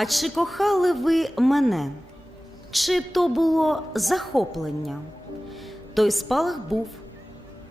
А чи кохали ви мене? Чи то було захоплення? Той спалах був,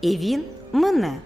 і він мене.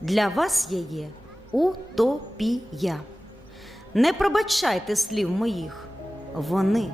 Для вас я є утопія. Не пробачайте слів моїх, вони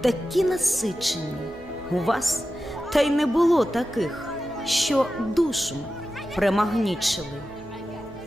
такі насичені. У вас та й не було таких, що душу примагнічили.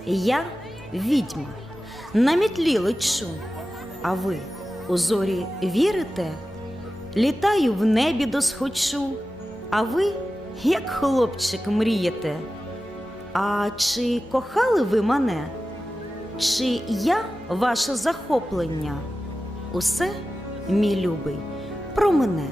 Я відьма, на мітлі лечу, а ви у зорі вірите? Літаю в небі досхочу, а ви, як хлопчик, мрієте. А чи кохали ви мене? Чи я ваше захоплення? Усе, мій любий, про мене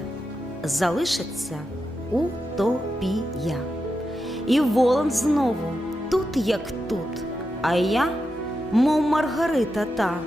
залишиться утопія. І волан знову тут, як тут, а я, мов Маргарита та.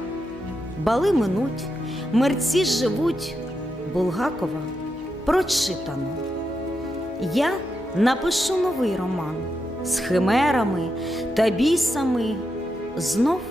Бали минуть, мерці живуть, Булгакова прочитано. Я напишу новий роман з химерами та бісами. Знов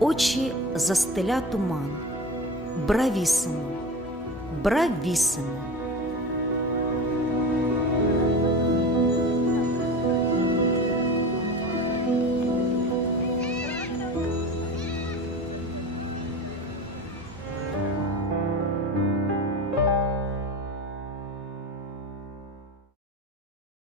очі застеля туман. Бравісимо, бравісимо.